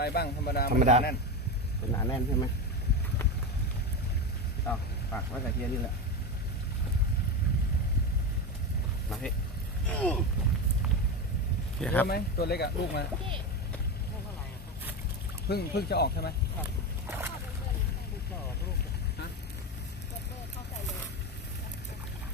ตายบ้างธรรมดาธรรมดาแน่นเป็นหนาแน่นใช่ไหมเอาปากไว้ใส่เทียนนี่แหละมาพี่เฮียเยครับอะไหมตัวเล็กอะลูกมาเพิ่งเพิ่งจะออกใช่ไหม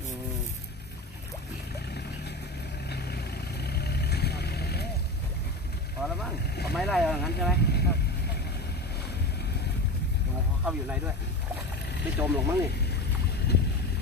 อืม พอแล้วบ้างเอาไม้ไล่เอาอย่างนั้นใช่ไหมครับโอ้โหเขาเข้าอยู่ในด้วย ไม่จมหรอกมั้งนี่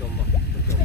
จมบ่จม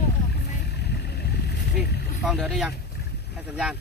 พี่กล้องเดือดได้ยัง ให้สัญญาณ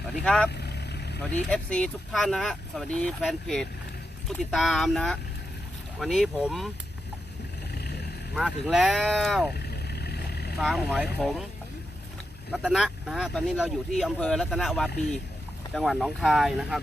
สวัสดีครับ สวัสดี FC ทุกท่านนะฮะ สวัสดีแฟนเพจผู้ติดตามนะฮะ วันนี้ผมมาถึงแล้ว ฟาร์มหอยขมรัตนะนะฮะตอนนี้เราอยู่ที่อำเภอรัตนวาปี จังหวัดหนองคายนะครับ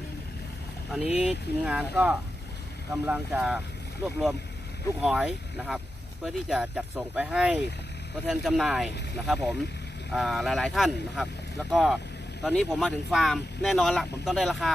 ตอนนี้ทีมงานก็กำลังจะรวบรวมลูกหอยนะครับ เพื่อที่จะจัดส่งไปให้ตัวแทนจำหน่ายนะครับ ผมอ่าหลายๆท่านนะครับ แล้วก็ตอนนี้ผมมาถึงฟาร์มแน่นอนละผมต้องได้ราคา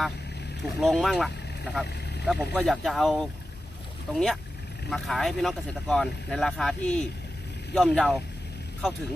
ถูกลงมั่งละนะครับ แล้วผมก็อยากจะเอาตรงเนี้ยมาขายให้พี่น้องเกษตรกรในราคาที่ย่อมเยา เข้าถึง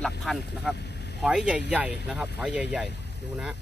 หลักพันนะครับ หอยใหญ่ๆนะครับ หอยใหญ่ๆดูนะ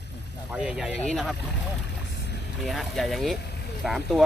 หอยใหญ่ๆอย่างนี้นะครับนี่ฮะใหญ่อย่างนี้สามตัว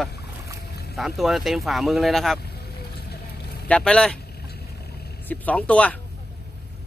สามตัวเต็มฝ่ามือเลยนะครับ จัดไปเลยสิบสองตัว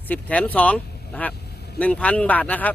สิบแถมสองนะครับหนึ่งพันบาทนะครับ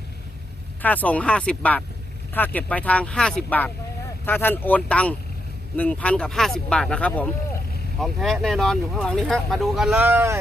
ค่าส่งห้าสิบบาท ค่าเก็บปลายทางห้าสิบบาท ถ้าท่านโอนตังหนึ่งพันกับห้าสิบบาทนะครับผมของแท้แน่นอนอยู่ข้างหลังนี้ฮะมาดูกันเลย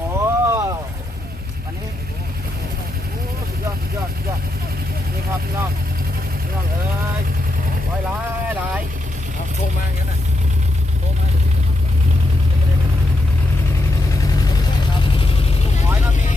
อ้โหอันนี้โอ้สุดยอดสุดยอดสุดยอดนี่ครับพี่น้องพี่น้องเอ้ยหอยหลายหลายเอาโทรมาอย่างนั้นน่ะโทรมานี่ครับลูกหอยก็มี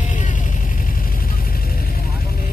ลูกหอยก็มี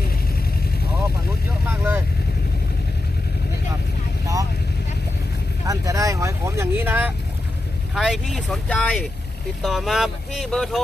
โอ้ฝั่งนู้นเยอะมากเลยนี่ครับน้องท่านจะได้หอยขมอย่างนี้นะ ใครที่สนใจ ติดต่อมาที่เบอร์โทร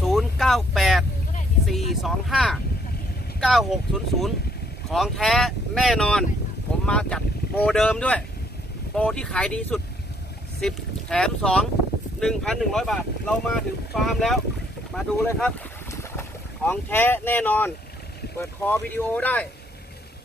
098 425 9600 ของแท้แน่นอน ผมมาจัดโปรเดิมด้วย โปรที่ขายดีสุด 10 แถม 2 1,100 บาท เรามาถึงฟาร์มแล้ว มาดูเลยครับ ของแท้แน่นอน เปิดคอวิดีโอได้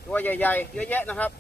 ตัวใหญ่ ๆ เยอะแยะนะครับ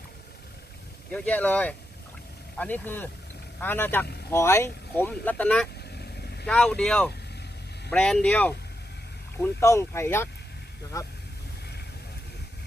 เยอะแยะเลย อันนี้คืออาณาจักรหอยขมรัตนะ เจ้าเดียว แบรนด์เดียว คุณต้องไผ่ยักษ์นะครับ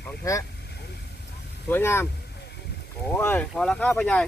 ของแท้ สวยงาม โอ้ย พอราคาพอใหญ่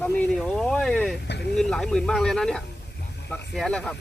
ลำนี้นี่ โอ้ย เป็นเงินหลายหมื่นมากเลยนะเนี่ย หลักแสนเลยครับ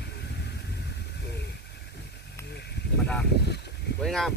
ธรรมดา สวยงาม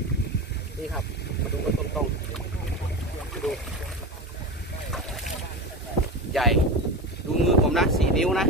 นี่ครับ มาดูกันตรงๆดูใหญ่ ดูมือผมนะสี่นิ้วนะ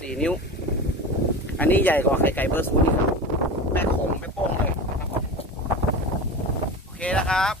สี่นิ้ว อันนี้ใหญ่กว่าไข่ไก่เบอร์ศูนย์นี่ครับแม่ขมไม่โป้งเลยนะครับโอเคนะครับ